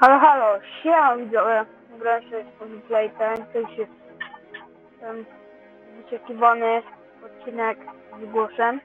Halo, halo, siema widzowie. Gram się z Playtime, to jest ten wyczekiwany odcinek z głosem.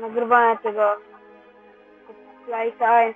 Nagrywanie tego Playtime.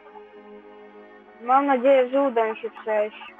Mam nadzieję, że uda mi się przejść.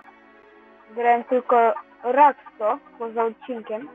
Grałem tylko raz to, poza odcinkiem.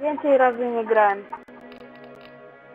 Więcej razy nie grałem.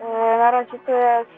E, na razie to jest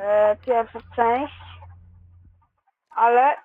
e, pierwsza część ale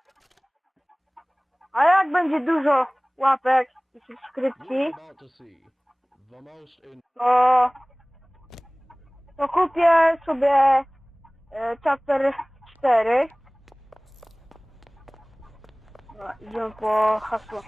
ale jak będzie dużo łapek i subskrypcji, to to to kupię sobie e, chapter 4 no, idziemy po hasło.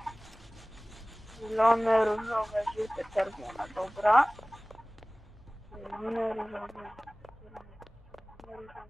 Zielone, różowe, żółte, czerwone, dobra. Zielone, różowe, czerwone, różowe.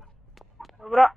dobra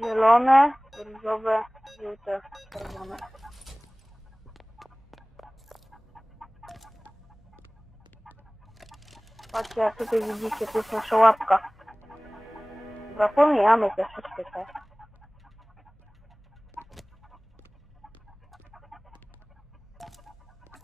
zielone, różowe, żółte, czerwone. Patrzcie, jak tutaj widzicie, to jest nasza łapka. Te wszystkie te.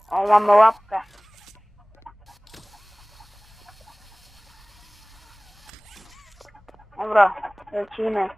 O, mamy łapkę. Dobra, lecimy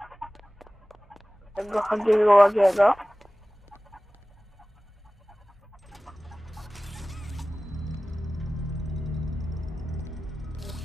tego Hagiego Łagiego.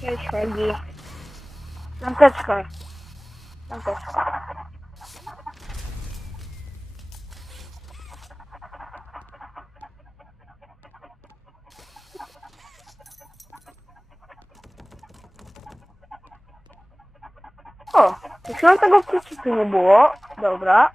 Cześć Hagi. Piąteczka. Piąteczka. O, już tego kluczyku nie było. Dobra.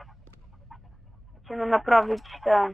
Musimy naprawić ten.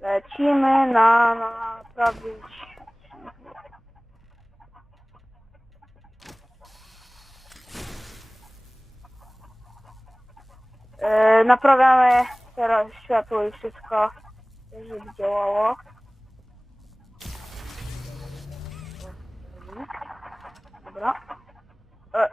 Lecimy na, na naprawić. Yy, naprawiamy teraz światło i wszystko, żeby działało. Dobra. E.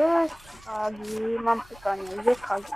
Jest Hagi, mam pytanie, gdzie jest Hagi?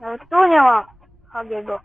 Nawet tu nie ma Hagiego.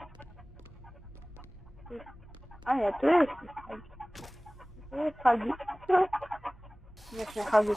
A nie, tu jest Hagi. Tu jest Hagi. Nie, nie Hagi.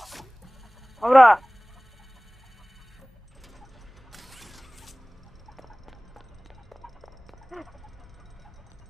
Dobra.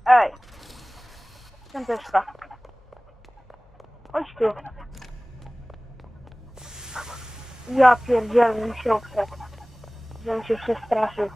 Ej. Piąteczka. Chodź tu. Ja pierdzielę, mi się obszedł. Żebym się przestraszył.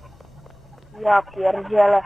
Ja pierdzielę.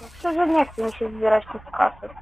No szczerze nie chce mi się zbierać tych kaset.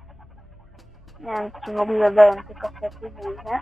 Nie wiem, czy w ogóle dają te kasety, nie?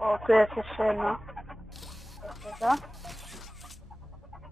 O, tu jest jeszcze. Jeszcze to.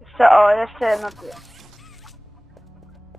Jeszcze, o, jeszcze jedna tu jest.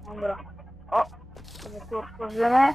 Dobra. O, sobie tu otworzymy.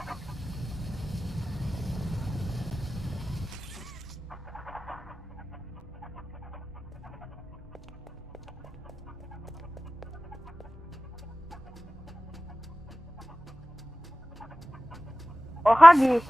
O, Hagi!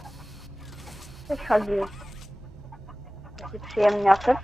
Cześć, Hagi. Przyjemniaczek.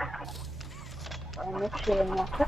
Fajny przyjemniaczek.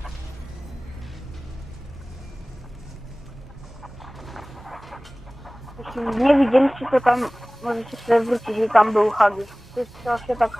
Jeśli nie widzieliście, to tam możecie sobie wrócić i tam był Hagi. To jest troszkę tak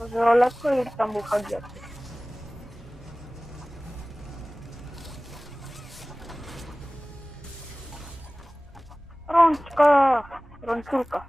może lekko i tam był Hagi. Rączka! Rączulka.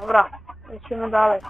Dobra, lecimy dalej.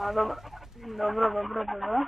A dobra, dobra, dobra, dobra.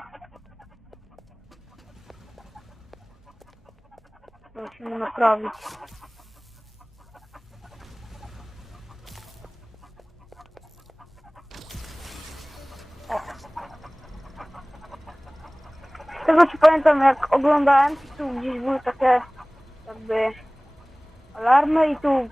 Musimy naprawić. Tego co pamiętam, jak oglądałem, tu gdzieś były takie jakby alarmy i tu e,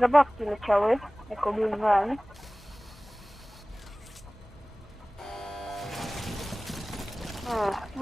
zabawki leciały, jak oglądałem.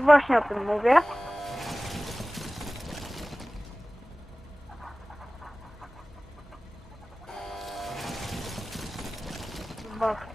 Właśnie o tym mówię. Zabawki.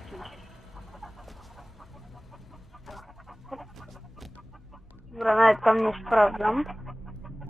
Dobra, nawet tam nie sprawdzam.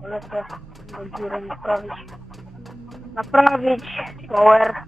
To do dziury naprawić. Naprawić power,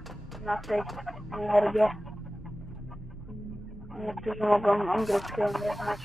nasyć energię. Niektórzy mogą angielskiego nie znać.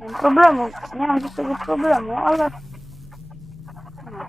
Nie mam problemu, nie mam do tego problemu, ale... No.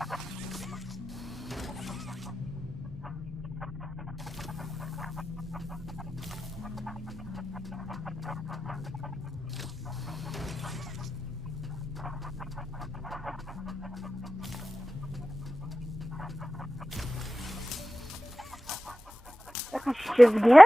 Jak on się zginie?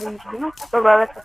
Nie? Dobra, lecę.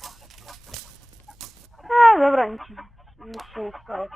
A, dobra, się- nie stało.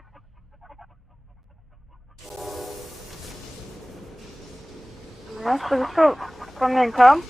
No, z tego co pamiętam,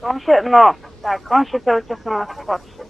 to on się, no, tak, on się cały czas na nas patrzy.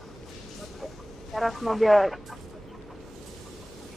Teraz mówię, on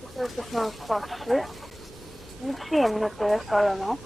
się cały czas na nas patrzy. Nieprzyjemne to jest, ale no.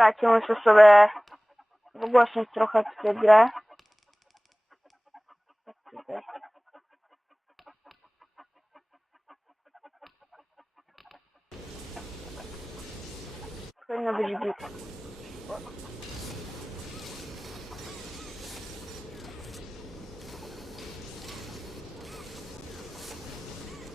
Czekajcie, muszę sobie wygłosić trochę tę grę. Powinno być git.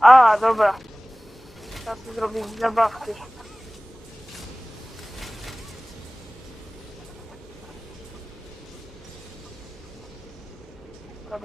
A, dobra. Trzeba tu zrobić zabawki.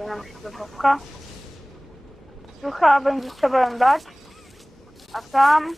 Robi nam się zabawka. Będzie trzeba ją dać. A tam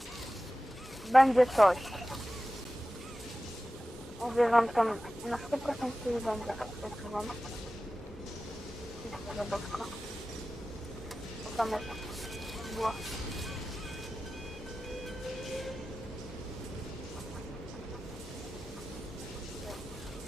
będzie coś. Mówię wam tam na 100% tu będzie. Wam. Jest ta zabawka. Bo tam jest. Była.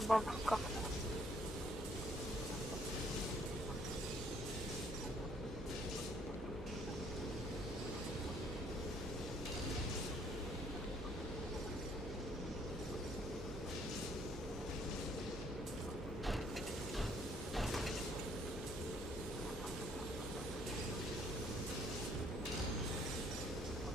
Zabawka.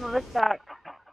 Mówię tak,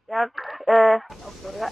jak... E, o kurde.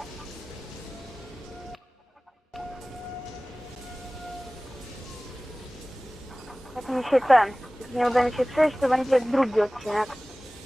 Jak mi się ten, jak nie uda mi się przejść, to będzie drugi odcinek.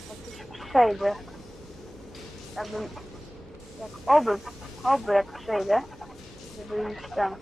Jak już przejdę. Jakbym, jak oby, oby jak przejdę, żeby już tam.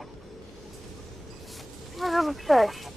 No żeby przejść.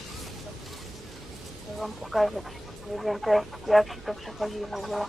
To wam pokażę mniej więcej jak się to przechodzi w ogóle.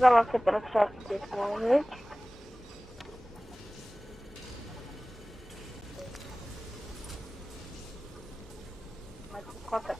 Zabawkę teraz trzeba tutaj położyć. Kotek.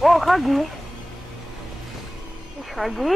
O, Hagi! Cześć, Hagi?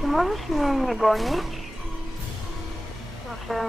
Czy możesz mnie nie gonić? Proszę.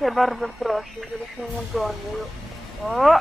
Cię bardzo prosi, żebyś mnie nie gonił. O!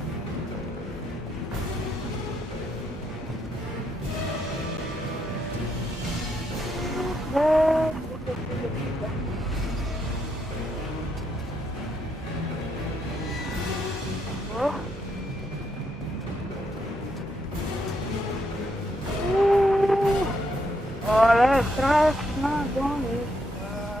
Ale straszna gonica.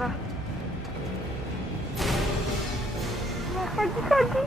Ach. No, Chodzi, chodzi.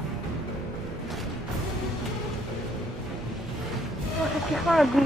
Proszę cię, chodzi.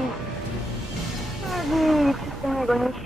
Agi, przestań mnie gonić.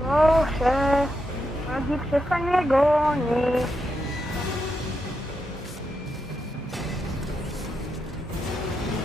Proszę. Agi, przestań mnie gonić.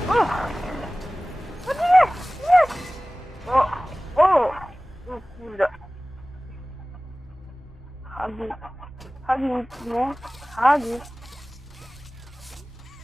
O! Hagi, nie? Hagi.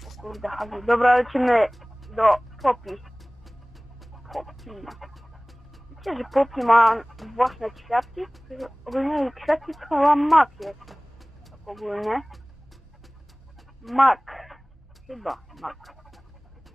O kurde, Hagi. Dobra, lecimy do Poppy. Poppy. Wiecie, że Poppy ma własne kwiatki? Ogólnie kwiatki to chyba mak jest. Tak ogólnie. Mak. Chyba mak.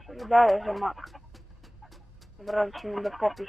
Się wydaje, że mak. Dobra, lecimy do Poppy.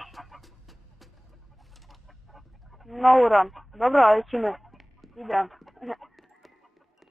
No run. Dobra, lecimy. Idę.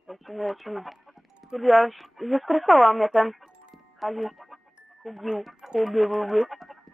Lecimy, lecimy. Kurde, ale zestresował mnie ten Hagi. Hubił, hubił, hubił.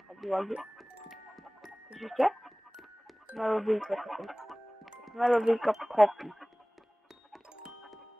Hagi, hagi. Słyszycie? Melodyjka taką. Melodyjka Poppy.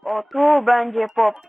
O, tu będzie Poppy.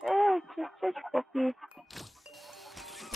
Cześć, cześć, cześć Poppy.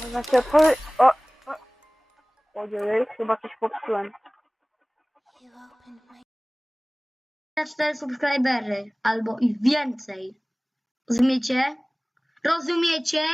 Można się otworzyć... O, o. Ojej, chyba coś popsułem. Na 4 subskrybery albo i więcej. Rozumiecie? Rozumiecie?